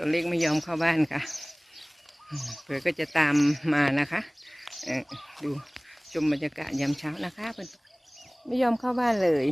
อืมตัวเล็กไม่ยอมเข้าบ้านค่ะอืมเผื่อก็จะตามมานะคะเอ่อดูชมบรรยากาศยามเช้านะคะเพิ่นไม่ยอมเข้าบ้านเลย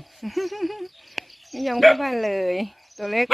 ไม่ยอมเข้าบ้านเลย ตัวเล็ก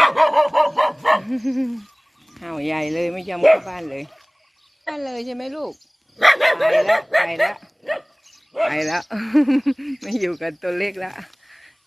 เห่าใหญ่เลยไม่ยอมเข้าบ้านเลยบ้านเลยใช่ไหมลูกไปแล้วไปแล้วไปแล้ว ไม่อยู่กับตัวเล็กแล้ว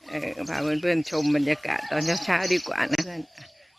เออพาเพื่อนๆชมบรรยากาศตอนเช้าๆดีกว่านะเพื่อน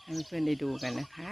ให้เพื่อนๆได้ดูกันนะคะ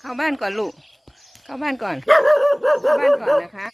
เข้าบ้านก่อนลูก เข้าบ้านก่อน เข้าบ้านก่อนนะคะ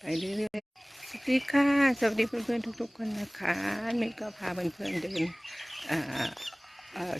ไปเรื่อยๆ สวัสดีค่ะ สวัสดีเพื่อนๆทุก ๆ คนนะคะนี่ก็พาเพื่อนๆเดิน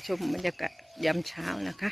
ชมบรรยากาศยามเช้านะคะ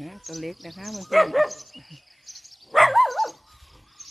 นะตัวเล็กนะคะเพื่อนๆ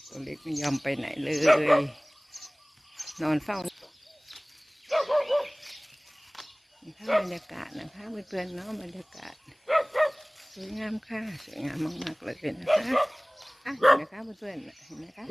ตัวเล็กไม่ยอมไปไหนเลย นอนเฝ้านี่ค่ะบรรยากาศนะคะเพื่อนๆเนาะบรรยากาศสวยงามค่ะสวยงามมากๆเลยนะคะอะเห็นไหมคะเพื่อนๆเห็นไหมคะ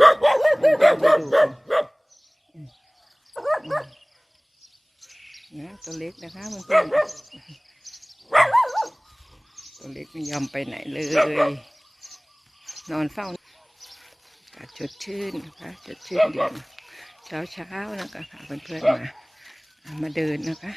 เพื่อนๆได้ดูกันอืมอืมนะตัวเล็กนะคะเพื่อนๆ ตัวเล็กไม่ยอมไปไหนเลย นอนเฝ้าอากาศสดชื่นนะคะสดชื่นเดือนเช้าเช้านะคะพาเพื่อนๆมา มาเดินนะคะ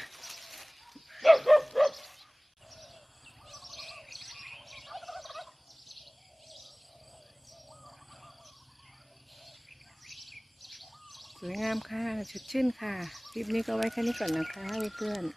สวยงามค่ะสดชื่นค่ะ คลิปนี้ก็ไว้แค่นี้ก่อนนะคะเพื่อนๆ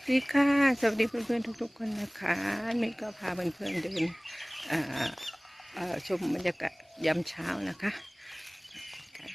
สวัสดีค่ะ สวัสดีเพื่อนๆทุก ๆ คนนะคะนี่ก็พาเพื่อนๆเดินอ่าเอ่อชมบรรยากาศยามเช้านะคะ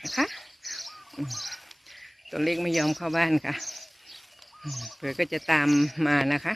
นะคะตัวเล็กไม่ยอมเข้าบ้านค่ะเผื่อก็จะตามมานะคะ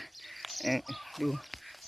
ดู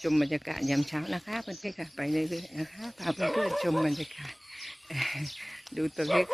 ชมบรรยากาศยามเช้านะคะเพื่อนๆค่ะไปเรื่อยๆนะคะพาเพื่อนๆชมบรรยากาศดูตัวเล็ก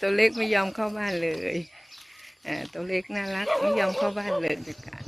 ตัวเล็กไม่ยอมเข้าบ้านเลยตัวเล็กน่ารักไม่ยอมเข้าบ้านเลยบรรยากาศ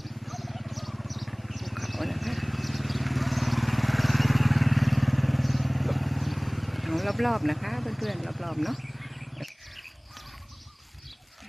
ภูเขานะคะเอา รอบๆนะคะ เพื่อนๆรอบๆเนาะ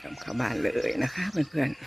ยอมเข้าบ้านเลยนะคะเพื่อนๆ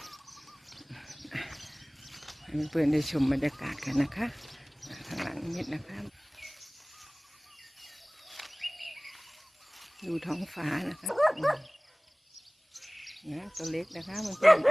ให้เพื่อนๆได้ชมบรรยากาศกันนะคะข้างหลังนิดนะคะดูท้องฟ้านะคะนะตัวเล็กนะคะเพื่อนๆ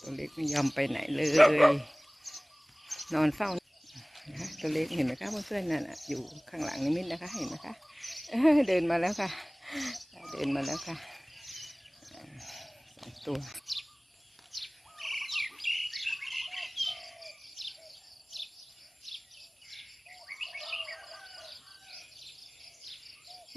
ตัวเล็กไม่ยอมไปไหนเลย นอนเฝ้า นะคะตัวเล็กเห็นไหมคะเพื่อนๆนั่นอยู่ข้างหลังนิมิตนะคะ เห็นไหมคะเดินมาแล้วค่ะ เดินมาแล้วค่ะตัว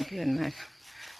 เพื่อนมา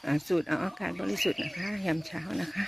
อ่าสูตรเอาอากาศบริสุทธิ์นะคะยามเช้านะคะ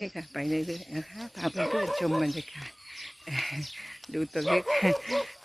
ค่ะไปเรื่อยๆนะคะพาเพื่อนๆชมบรรยากาศดูตัวเล็ก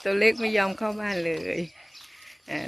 ตัวเล็กไม่ยอมเข้าบ้านเลย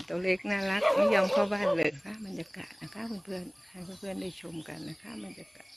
ตัวเล็กน่ารักไม่ยอมเข้าบ้านเลยค่ะบรรยากาศนะคะเพื่อนๆให้เพื่อนๆได้ชมกันนะคะบรรยากาศ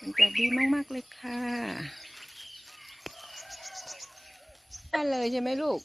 บรรยากาศดีมากๆเลยค่ะบ้านเลยใช่ไหมลูก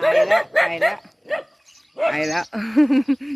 ไปแล้วไปแล้วไปแล้ว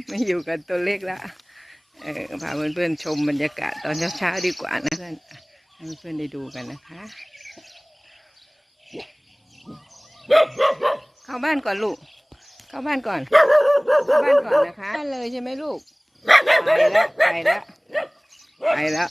ไม่อยู่กับตัวเล็กแล้ว เออพาเพื่อนๆชมบรรยากาศตอนเช้าๆดีกว่านะเพื่อนให้เพื่อนๆได้ดูกันนะคะ เข้าบ้านก่อนลูก เข้าบ้านก่อน เข้าบ้านก่อนนะคะบ้านเลยใช่ไหมลูก ไปแล้วไปแล้วไปแล้ว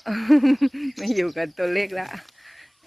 ไม่อยู่กับตัวเล็กแล้ว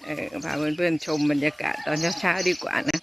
เออพาเพื่อนๆชมบรรยากาศตอนเช้าๆดีกว่านะ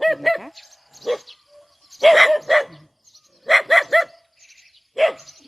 เห็นไหมคะ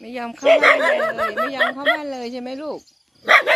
ไม่ยอมเข้าบ้านเลยไม่ยอมเข้าบ้านเลยใช่ไหมลูก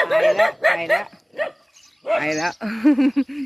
ไปแล้วไปแล้วไปแล้ว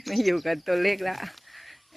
ไม่อยู่กับตัวเล็กแล้ว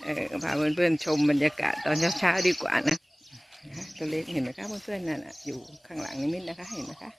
เออพาเพื่อนๆชมบรรยากาศตอนเช้าๆดีกว่านะตัวเล็กเห็นไหมคะเพื่อนๆนั่นน่ะอยู่ข้างหลังนิมิตนะคะ เห็นไหมคะ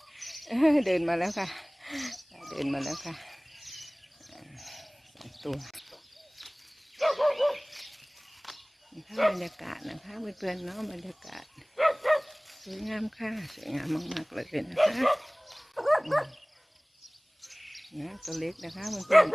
เดินมาแล้วค่ะ เดินมาแล้วค่ะตัวบรรยากาศนะคะเพื่อนๆเนาะบรรยากาศ สวยงามค่ะ สวยงามมากๆเลยนะคะนะตัวเล็กนะคะเพื่อน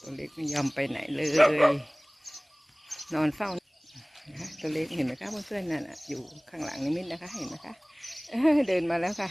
ตัวเล็กไม่ยอมไปไหนเลย นอนเฝ้านะคะตัวเล็กเห็นไหมคะเพื่อนๆนั่นน่ะอยู่ข้างหลังนิมิตนะคะเห็นไหมคะเดินมาแล้วค่ะ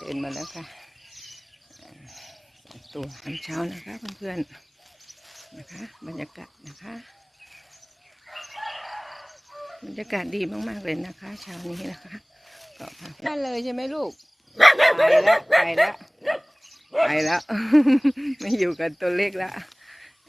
เดินมาแล้วค่ะตัวตอนเช้านะคะเพื่อนๆนะคะ บรรยากาศนะคะ บรรยากาศดีมากๆเลยนะคะเช้านี้นะคะก็พานั่นเลยใช่ไหมลูกไปแล้วไปแล้วไปแล้วไม่อยู่กันตัวเล็กแล้ว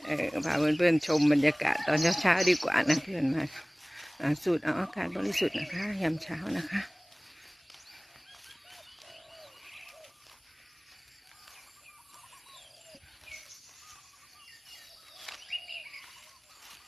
เออพาเพื่อนๆชมบรรยากาศตอนเช้าๆดีกว่านะเพื่อนมาอ่าสูดเอาอากาศบริสุทธิ์นะคะยามเช้านะคะ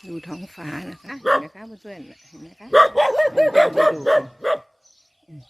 ดูท้องฟ้านะคะเห็นนะคะเพื่อนๆเห็นไหมคะเพื่อนๆไปดูกันอืม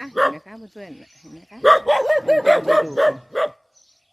อะเห็นนะคะเพื่อนๆเห็นไหมคะเพื่อนๆไปดูกัน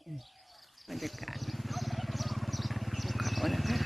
อืมบรรยากาศภูเขานะคะ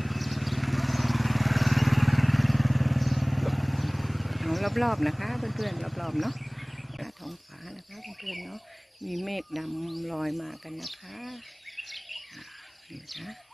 เอารอบๆนะคะเพื่อนๆรอบๆเนาะท้องฟ้านะคะเพื่อนๆเนาะมีเมฆดำลอยมากันนะคะอ่าเห็นไหมคะ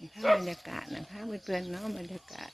นะคะบรรยากาศนะคะเพื่อนๆเนาะบรรยากาศ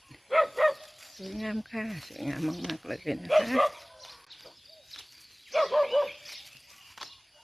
สวยงามค่ะสวยงามมากๆเลยนะคะ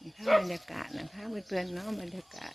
นะคะบรรยากาศนะคะเพื่อนๆเนาะบรรยากาศ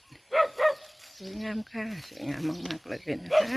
สวยงามค่ะสวยงามมากๆเลยนะคะ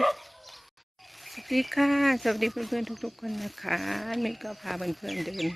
สวัสดีค่ะสวัสดีเพื่อนๆทุก ๆ คนนะคะนี่ก็พาเพื่อนๆเดิน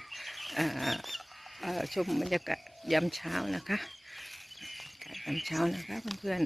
ชมบรรยากาศยามเช้านะคะ ยามเช้านะคะเพื่อน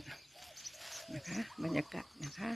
ๆนะคะ บรรยากาศนะคะ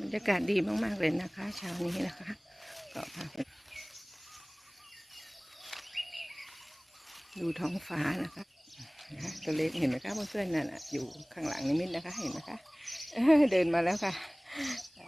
บรรยากาศดีมากๆเลยนะคะ เช้านี้นะคะ ก็พาไปดูท้องฟ้านะคะนะคะตัวเล็กเห็นไหมคะเพื่อนๆนั่นอยู่ข้างหลังนิมิตนะคะเห็นไหมคะเดินมาแล้วค่ะ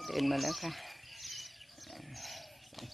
เดินมาแล้วค่ะ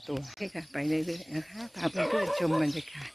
ตัวโอเคค่ะ ไปเรื่อยๆนะคะพาเพื่อนๆชมบรรยากาศ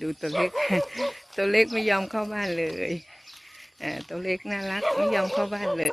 ดูตัวเล็ก ตัวเล็กไม่ยอมเข้าบ้านเลยตัวเล็กน่ารักไม่ยอมเข้าบ้านเลย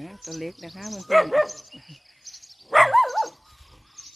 นะตัวเล็กนะคะเพื่อนๆ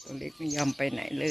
ตัวเล็กไม่ยอมไปไหนเลย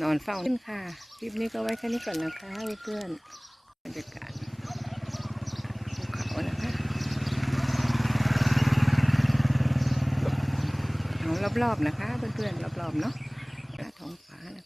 นอนเฝ้าขึ้นค่ะ คลิปนี้ก็ไว้แค่นี้ก่อนนะคะเพื่อนบรรยากาศภูเขานะคะเอารอบๆนะคะเพื่อนๆรอบๆเนาะ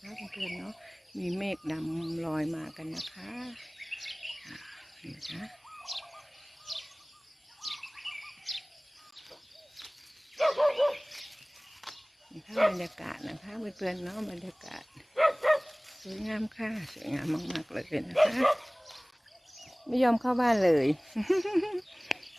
นะคะเพื่อนๆเนาะมีเมฆดำลอยมากันนะคะอ่นไหมคะนี่ค่ะบรรยากาศนะคะเพื่อนๆเนาะบรรยากาศสวยงามค่ะสวยงามมากๆเลยนะคะ ไม่ยอมเข้าบ้านเลย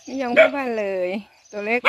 ไม่ยอมเข้าบ้านเลย ตัวเล็ก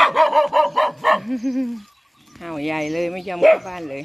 เห่าใหญ่เลยไม่ยอมเข้าบ้านเลย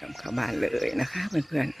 กลับ เข้าบ้านเลยนะคะเพื่อนๆ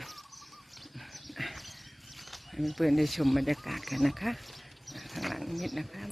ให้เพื่อนๆได้ชมบรรยากาศกันนะคะข้างหลังนิดนะคะ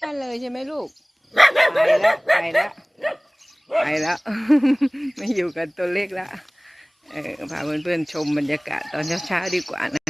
บ้านเลยใช่ไหมลูกไปแล้วไปแล้วไปแล้ว ไม่อยู่กันตัวเล็กแล้วเออพาเพื่อนๆชมบรรยากาศตอนเช้าๆดีกว่านะ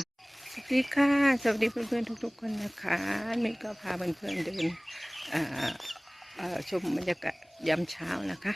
สวัสดีค่ะ สวัสดีเพื่อนๆทุก ๆ คนนะคะนี่ก็พาเพื่อนๆเดินอ่าเอ่อชมบรรยากาศยามเช้านะคะ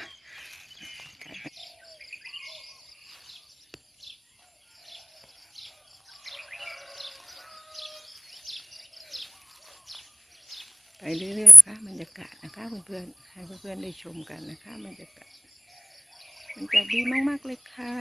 ไปเรื่อยๆนะคะบรรยากาศนะคะเพื่อนๆให้เพื่อนๆได้ชมกันนะคะบรรยากาศบรรยากาศดีมากๆเลยค่ะ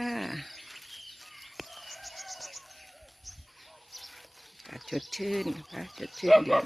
ากาศสดชื่นนะคะสดชื่นเดือน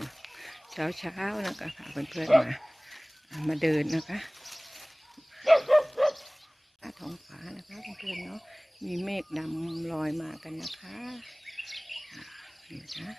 เช้าเช้านะคะพาเพื่อนๆมามาเดินนะคะท้องฟ้านะคะเพื่อนๆเนาะมีเมฆดำลอยมากันนะคะอ่นะ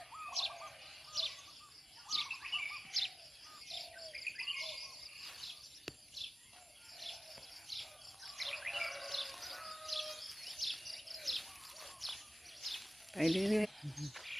ไปเรื่อยๆ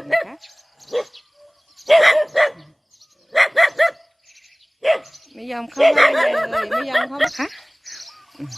นไหมคะไม่ยอมเข้าบ้านเลยไม่ยอมเข้าค่ะอืม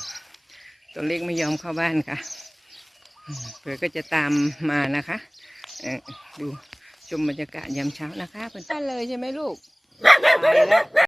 ตัวเล็กไม่ยอมเข้าบ้านค่ะอืมเผื่อก็จะตามมานะคะเอ่อดูชมบรรยากาศยามเช้านะคะเป็นบ้านเลยใช่ไหมลูกไปแล้ว